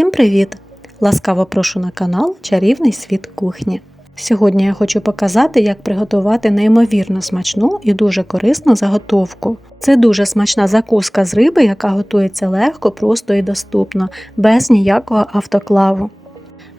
Всім привіт! Ласкаво прошу на канал Чарівний світ кухні. Сьогодні я хочу показати, як приготувати неймовірно смачну і дуже корисну заготовку. Це дуже смачна закуска з риби, яка готується легко, просто і доступно, без ніякого автоклаву.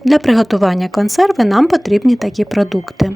Для приготування консерви нам потрібні такі продукти.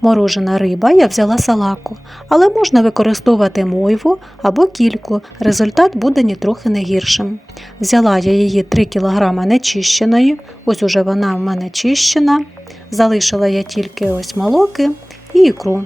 Морожена риба я взяла салаку, але можна використовувати мойву або кільку, результат буде нітрохи не гіршим. Взяла я її 3 кг нечищеної, ось уже вона в мене чищена. Залишила я тільки ось молоки і ікру.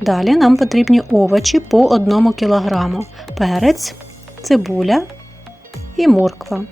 Далі нам потрібні овочі по 1 кг, перець, цибуля і морква.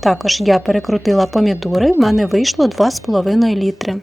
Також я перекрутила помідори, в мене вийшло 2,5 літри.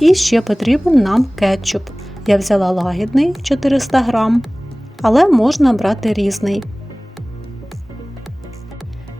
І ще потрібен нам кетчуп. Я взяла лагідний 400 грам, але можна брати різний.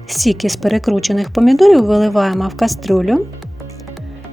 Сік із перекручених помідорів виливаємо в кастрюлю,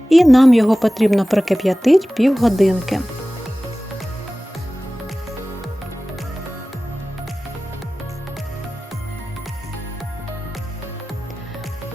і нам його потрібно прокип'ятити півгодинки.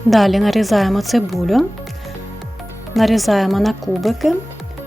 Далі нарізаємо цибулю, нарізаємо на кубики,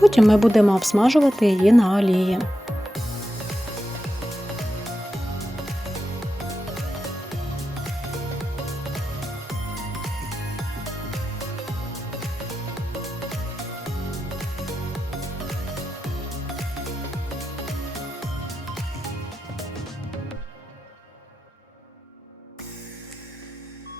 потім ми будемо обсмажувати її на олії.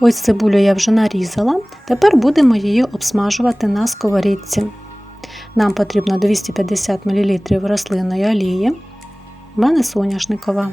Ось цибулю я вже нарізала. Тепер будемо її обсмажувати на сковорідці. Нам потрібно 250 мл рослинної олії. У мене соняшникова.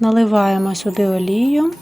Наливаємо сюди олію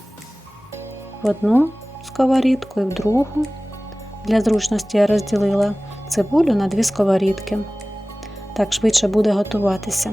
в одну сковорідку і в другу. Для зручності я розділила цибулю на дві сковорідки. Так швидше буде готуватися.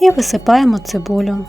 І висипаємо цибулю.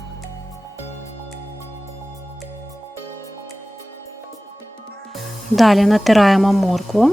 Далі натираємо моркву.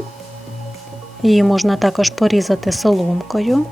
Її можна також порізати соломкою.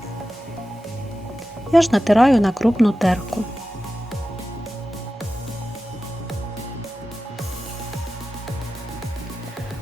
Я ж натираю на крупну терку.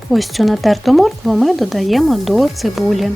Ось цю натерту моркву ми додаємо до цибулі.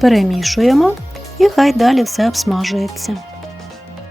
Перемішуємо і хай далі все обсмажується.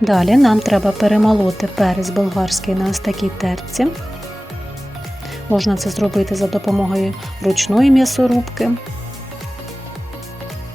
Далі нам треба перемолоти перець болгарський на ось такій терці. Можна це зробити за допомогою ручної м'ясорубки.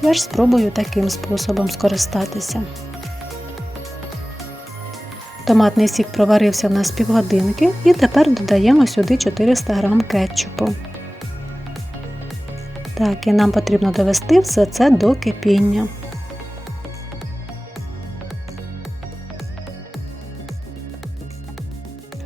Я ж спробую таким способом скористатися. Томатний сік проварився в нас півгодинки і тепер додаємо сюди 400 г кетчупу. Так, і нам потрібно довести все це до кипіння.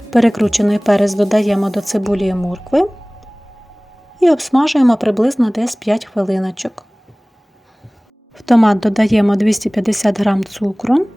Перекручений перець додаємо до цибулі і моркви і обсмажуємо приблизно десь 5 хвилиночок. В томат додаємо 250 г цукру.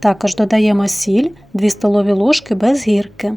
Також додаємо сіль 2 столові ложки без гірки.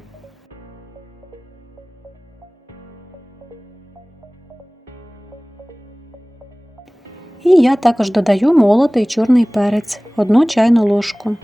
І я також додаю молотий чорний перець, одну чайну ложку.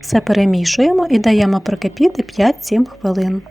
Все перемішуємо і даємо прокипіти 5-7 хвилин.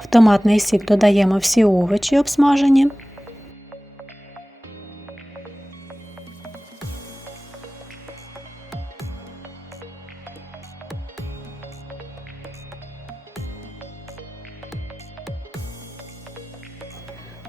В томатний сік додаємо всі овочі обсмажені.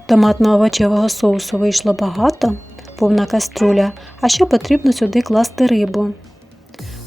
Томатно-овочевого соусу вийшло багато, повна каструля, а ще потрібно сюди класти рибу.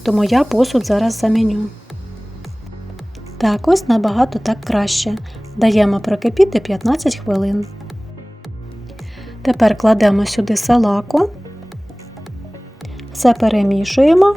Тому я посуд зараз заміню. Так, ось набагато так краще. Даємо прокипіти 15 хвилин. Тепер кладемо сюди салаку, все перемішуємо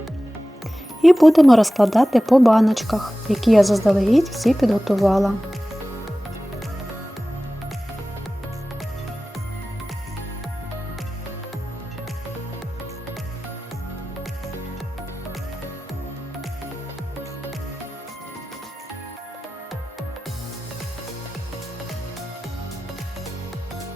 і будемо розкладати по баночках, які я заздалегідь всі підготувала.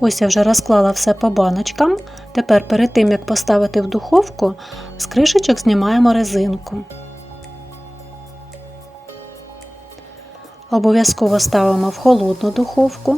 Ось я вже розклала все по баночкам. Тепер перед тим як поставити в духовку, з кришечок знімаємо резинку. Обов'язково ставимо в холодну духовку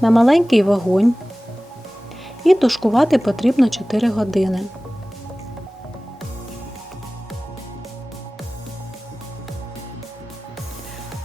на маленький вогонь і тушкувати потрібно 4 години.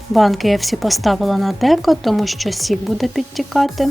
Банки я всі поставила на деко, тому що сік буде підтікати.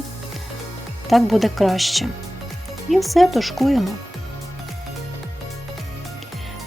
Так буде краще. І все тушкуємо.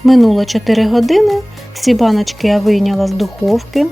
Минуло 4 години. Всі баночки я вийняла з духовки.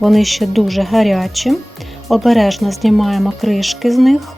Вони ще дуже гарячі. Обережно знімаємо кришки з них.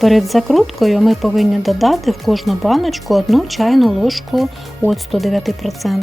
Перед закруткою ми повинні додати в кожну баночку одну чайну ложку оцту 9%.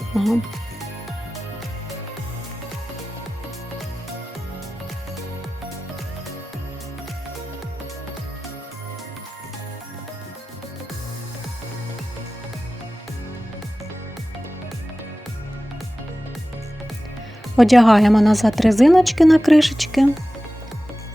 Одягаємо назад резиночки на кришечки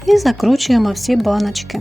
і закручуємо всі баночки.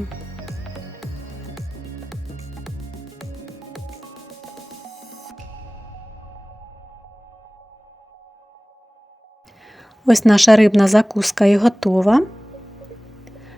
Ось наша рибна закуска і готова.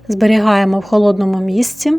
Зберігаємо в холодному місці.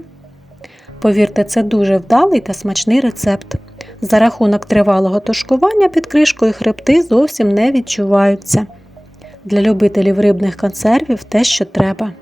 Повірте, це дуже вдалий та смачний рецепт. За рахунок тривалого тушкування під кришкою хребти зовсім не відчуваються. Для любителів рибних консервів те, що треба.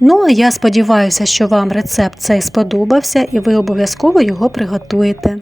Ну, а я сподіваюся, що вам рецепт цей сподобався і ви обов'язково його приготуєте.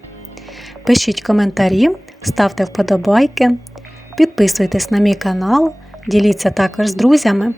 Пишіть коментарі, ставте вподобайки, підписуйтесь на мій канал, діліться також з друзями.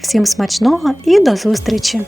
Всім смачного і до зустрічі!